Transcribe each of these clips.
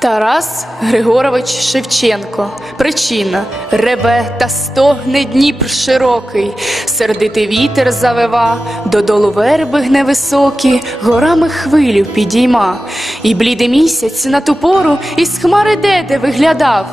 Тарас Григорович Шевченко. Причина. Реве та стогне Дніпр широкий, сердитий вітер завива, додолу верби гне високі, горами хвилю підійма, і блідий місяць на ту пору із хмари деде виглядав,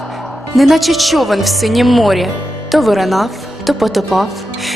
неначе човен в синім морі, то виринав, то потопав.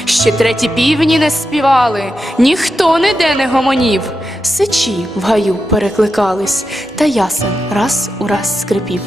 Ще треті півні не співали, ніхто ніде не гомонів. Сичі в гаю перекликались, та ясен раз у раз скрипів.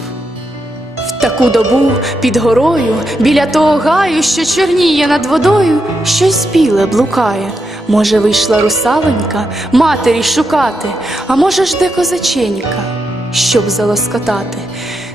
В таку добу під горою, біля того гаю, що чорніє над водою, щось біле блукає. Може, вийшла русалонька матері шукати, а може ж де козаченька, щоб залоскотати.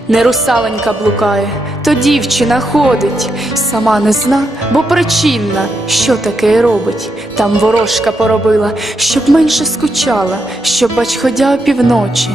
Не русалонька блукає, то дівчина ходить, сама не зна, бо причинна, що таке робить. Там ворожка поробила, щоб менше скучала, щоб бач ходя опівночі.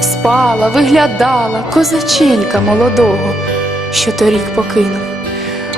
Спала, виглядала козаченька молодого, що торік покинув.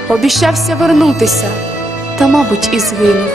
Обіщався вернутися, та, мабуть, і згинув.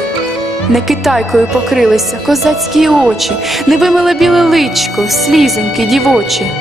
Не китайкою покрилися козацькі очі, не вимиле біле личко, слізоньки дівочі.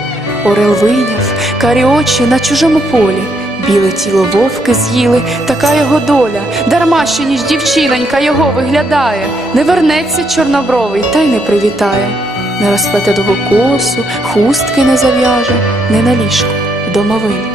Орел виняв, карі очі на чужому полі, біле тіло вовки з'їли, така його доля, дарма що ніж дівчинонька його виглядає, не вернеться чорнобровий та й не привітає, не розплете довгу косу, хустки не зав'яже, не на ліжку, в домовину,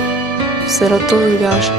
сиротою ляже.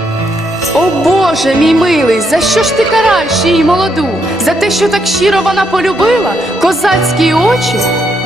О Боже, мій милий, за що ж ти караєш її молоду? За те, що так щиро вона полюбила козацькі очі?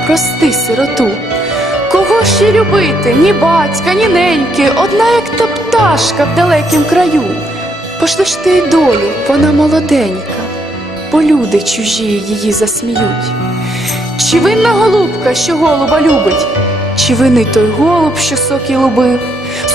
Прости, сироту. Кого їй любити? Ні батька, ні неньки, одна як та пташка в далекім краю. Пошли ж ти й долю, вона молоденька, бо люди чужі її засміють. Чи винна голубка, що голуба любить? Чи винний той голуб, що соки лубив?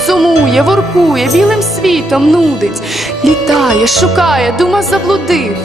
Сумує, воркує, білим світом нудить, літає, шукає, дума заблудив.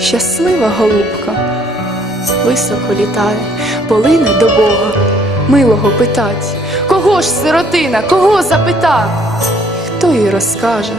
Щаслива голубка високо літає, полине до Бога, милого питать, кого ж сиротина, кого запита? Хто їй розкаже,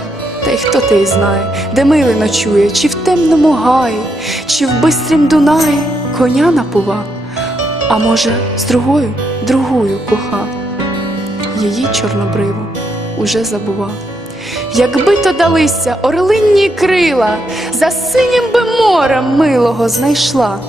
та й хто те й знає, де мили ночує, чи в темному гаї, чи в бистрім Дунаї. Коня напува, а може, з другою, другою коха, її чорнобриву уже забува. Якби то далися орлинні крила, за синім би морем милого знайшла,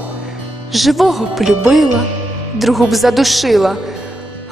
живого б любила, другу б задушила,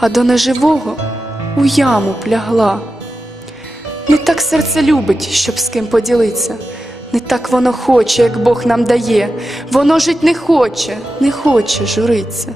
а до неживого у яму плягла. Не так серце любить, щоб з ким поділиться, не так воно хоче, як Бог нам дає, воно жить не хоче, не хоче журиться.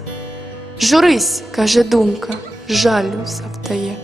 Журись, каже думка, жалю завдає.